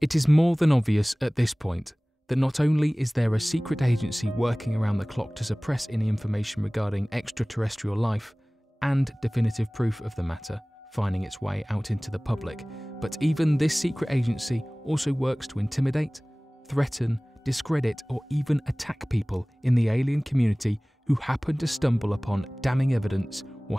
It is more than obvious at this point that not only is there a secret agency working around the clock to suppress any information regarding extraterrestrial life and definitive proof of the matter finding its way out into the public, but even this secret agency also works to intimidate, threaten, discredit, or even attack people in the alien community who happen to stumble upon damning evidence or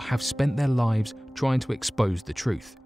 have spent their lives trying to expose the truth.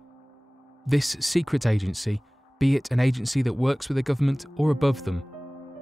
This secret agency, be it an agency that works with the government or above them,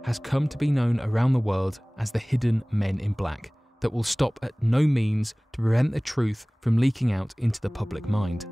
has come to be known around the world as the Hidden Men in Black that will stop at no means to prevent the truth from leaking out into the public mind.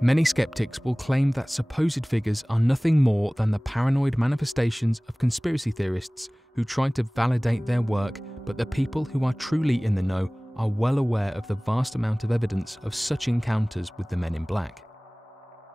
Many skeptics will claim that supposed figures are nothing more than the paranoid manifestations of conspiracy theorists who try to validate their work, but the people who are truly in the know are well aware of the vast amount of evidence of such encounters with the men in black.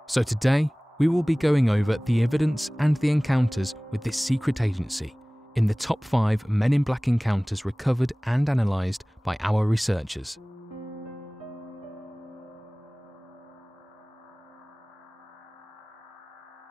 So today, we will be going over the evidence and the encounters with this secret agency in the top 5 Men in Black encounters recovered and analysed by our researchers.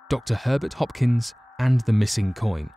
Dr. Herbert Hopkins and the missing coin.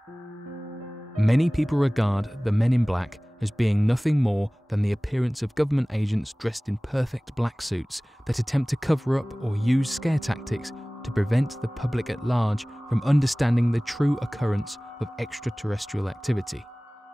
Many people regard the Men in Black as being nothing more than the appearance of government agents dressed in perfect black suits that attempt to cover up or use scare tactics to prevent the public at large from understanding the true occurrence of extraterrestrial activity.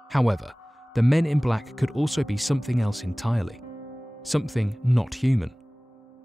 However, the Men in Black could also be something else entirely, something not human.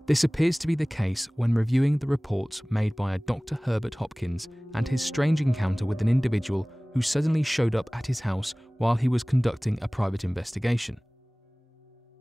This appears to be the case when reviewing the reports made by a Dr. Herbert Hopkins and his strange encounter with an individual who suddenly showed up at his house while he was conducting a private investigation.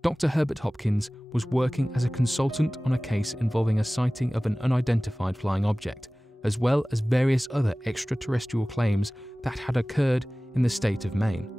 Dr. Herbert Hopkins was working as a consultant on a case involving a sighting of an unidentified flying object, as well as various other extraterrestrial claims that had occurred in the state of Maine.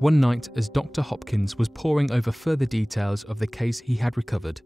One night, as Dr. Hopkins was poring over further details of the case he had recovered,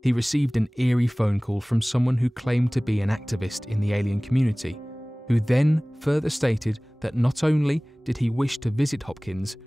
he received an eerie phone call from someone who claimed to be an activist in the alien community, who then further stated that not only did he wish to visit Hopkins,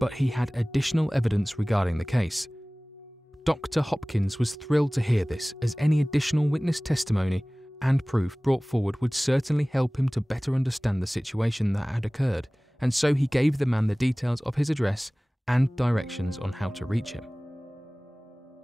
but he had additional evidence regarding the case. Dr. Hopkins was thrilled to hear this, as any additional witness testimony and proof brought forward would certainly help him to better understand the situation that had occurred, and so he gave the man the details of his address and directions on how to reach him.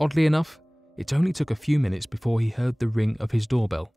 Oddly enough, it only took a few minutes before he heard the ring of his doorbell.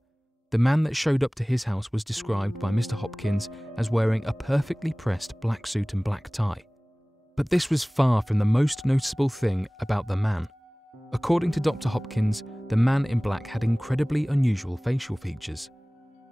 The man that showed up to his house was described by Mr. Hopkins as wearing a perfectly pressed black suit and black tie. But this was far from the most noticeable thing about the man. According to Dr. Hopkins, the man in black had incredibly unusual facial features.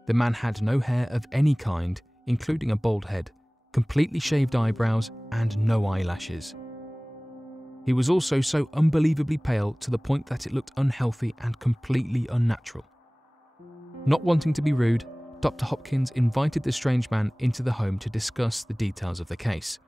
The man had no hair of any kind, including a bald head, completely shaved eyebrows, and no eyelashes. He was also so unbelievably pale to the point that it looked unhealthy and completely unnatural. Not wanting to be rude, Dr. Hopkins invited the strange man into the home to discuss the details of the case.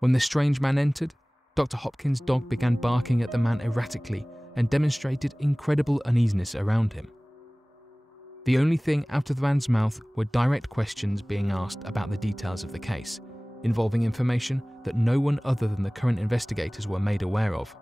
When the strange man entered, Dr. Hopkins' dog began barking at the man erratically and demonstrated incredible uneasiness around him. The only thing out of the man's mouth were direct questions being asked about the details of the case, involving information that no one other than the current investigators were made aware of.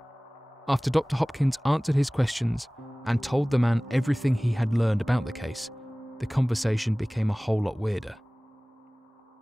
After Dr. Hopkins answered his questions and told the man everything he had learned about the case, the conversation became a whole lot weirder.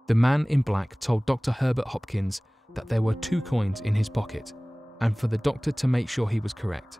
The man in black told Dr. Herbert Hopkins that there were two coins in his pocket, and for the doctor to make sure he was correct.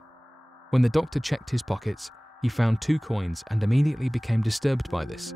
When the doctor checked his pockets, he found two coins and immediately became disturbed by this,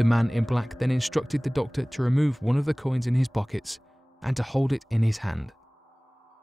the man in black then instructed the doctor to remove one of the coins in his pockets and to hold it in his hand.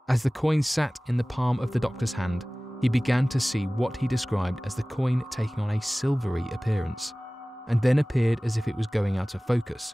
As the coin sat in the palm of the doctor's hand, he began to see what he described as the coin taking on a silvery appearance, and then appeared as if it was going out of focus.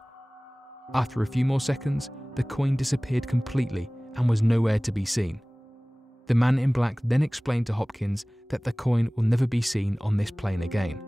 After a few more seconds, the coin disappeared completely and was nowhere to be seen. The man in black then explained to Hopkins that the coin will never be seen on this plane again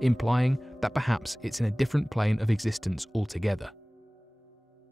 implying that perhaps it's in a different plane of existence altogether.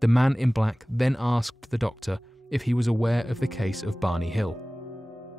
The man in black then asked the doctor if he was aware of the case of Barney Hill.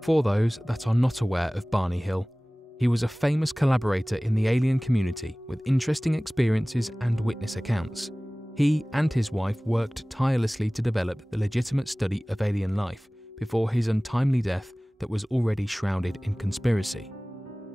For those that are not aware of Barney Hill, he was a famous collaborator in the alien community with interesting experiences and witness accounts. He and his wife worked tirelessly to develop the legitimate study of alien life before his untimely death that was already shrouded in conspiracy.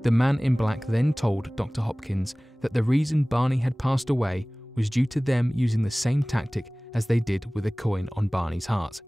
The man in black then told Dr. Hopkins that the reason Barney had passed away was due to them using the same tactic as they did with a coin on Barney's heart.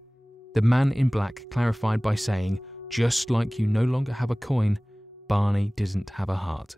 The man in black clarified by saying, just like you no longer have a coin, Barney didn't have a heart.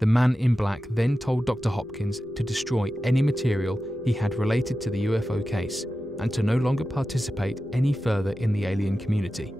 The man in black then told Dr. Hopkins to destroy any material he had related to the UFO case and to no longer participate any further in the alien community.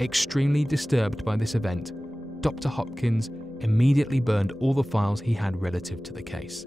Extremely disturbed by this event, Dr. Hopkins immediately burned all the files he had relative to the case.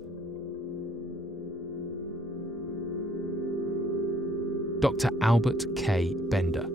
Dr. Albert K. Bender.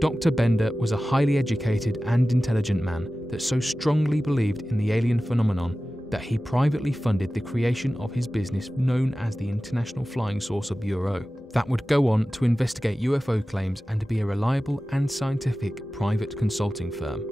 Dr. Bender was a highly educated and intelligent man that so strongly believed in the alien phenomenon that he privately funded the creation of his business known as the International Flying Saucer Bureau, that would go on to investigate UFO claims and be a reliable and scientific private consulting firm.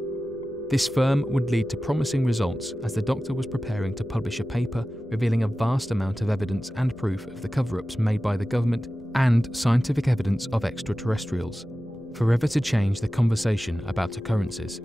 This firm would lead to promising results as the doctor was preparing to publish a paper revealing a vast amount of evidence and proof of the cover ups made by the government and scientific evidence of extraterrestrials, forever to change the conversation about occurrences.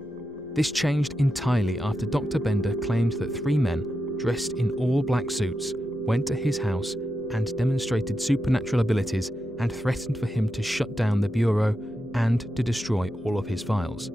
This changed entirely after Dr. Bender claimed that three men, dressed in all black suits, went to his house and demonstrated supernatural abilities and threatened for him to shut down the Bureau and to destroy all of his files.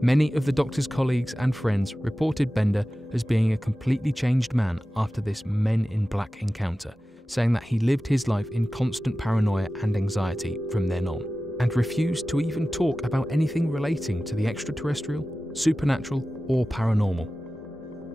Many of the doctor's colleagues and friends reported Bender as being a completely changed man after this Men in Black encounter, saying that he lived his life in constant paranoia and anxiety from then on, and refused to even talk about anything relating to the extraterrestrial, supernatural, or paranormal.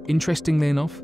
Interestingly enough,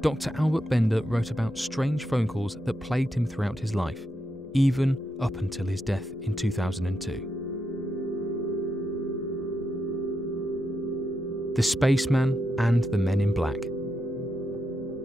Dr. Albert Bender wrote about strange phone calls that plagued him throughout his life, even up until his death in 2002. The Spaceman and the Men in Black.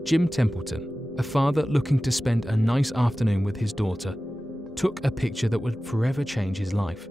Jim Templeton, a father looking to spend a nice afternoon with his daughter, took a picture that would forever change his life.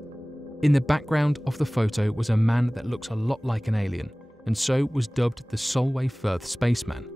In the background of the photo was a man that looks a lot like an alien, and so was dubbed the Solway Firth Spaceman.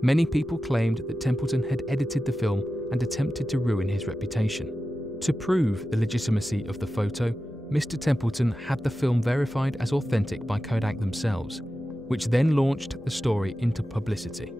Many people claimed that Templeton had edited the film and attempted to ruin his reputation. To prove the legitimacy of the photo, Mr. Templeton had the film verified as authentic by Kodak themselves, which then launched the story into publicity.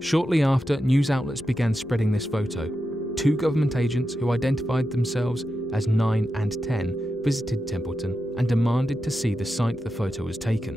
Shortly after, news outlets began spreading this photo. Two government agents who identified themselves as 9 and 10 visited Templeton and demanded to see the site the photo was taken.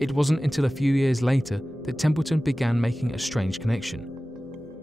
It wasn't until a few years later that Templeton began making a strange connection.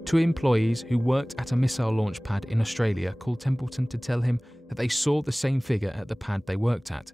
Two employees who worked at a missile launch pad in Australia called Templeton to tell him that they saw the same figure at the pad they worked at.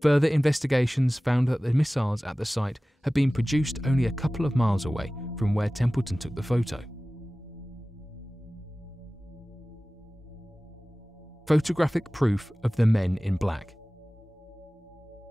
Further investigations found that the missiles at the site had been produced only a couple of miles away from where Templeton took the photo. Photographic proof of the men in black.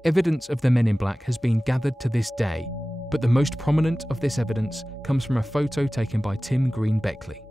Evidence of the men in black has been gathered to this day, but the most prominent of this evidence comes from a photo taken by Tim Green Beckley.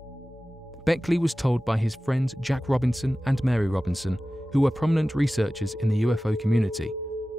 Beckley was told by his friends Jack Robinson and Mary Robinson, who were prominent researchers in the UFO community,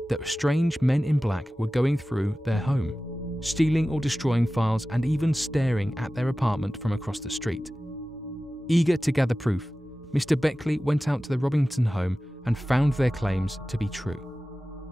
that strange men in black were going through their home, stealing or destroying files and even staring at their apartment from across the street. Eager to gather proof, Mr. Beckley went out to the Robinson home and found their claims to be true.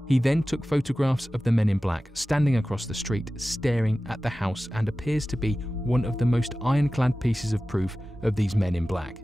He then took photographs of the men in black standing across the street, staring at the house, and appears to be one of the most ironclad pieces of proof of these men in black.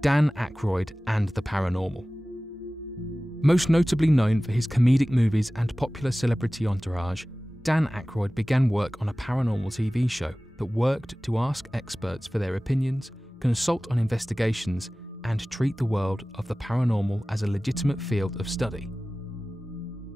Dan Aykroyd and the Paranormal. Most notably known for his comedic movies and popular celebrity entourage, Dan Aykroyd began work on a paranormal TV show that worked to ask experts for their opinions, consult on investigations, and treat the world of the paranormal as a legitimate field of study.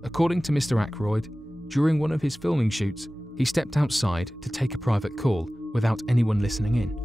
According to Mr. Aykroyd, during one of his filming shoots, he stepped outside to take a private call without anyone listening in.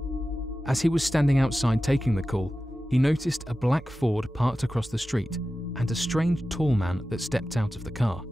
As he was standing outside taking the call, he noticed a black Ford parked across the street and a strange tall man that stepped out of the car.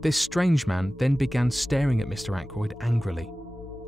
This strange man then began staring at Mr. Aykroyd angrily.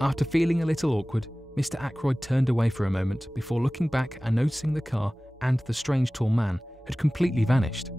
After feeling a little awkward, Mr. Aykroyd turned away for a moment before looking back and noticing the car and the strange tall man had completely vanished.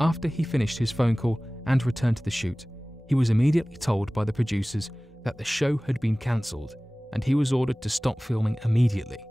After he finished his phone call and returned to the shoot, he was immediately told by the producers that the show had been cancelled and he was ordered to stop filming immediately.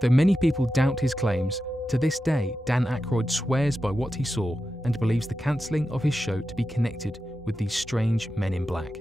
Though many people doubt his claims, to this day Dan Aykroyd swears by what he saw and believes the cancelling of his show to be connected with these strange men in black.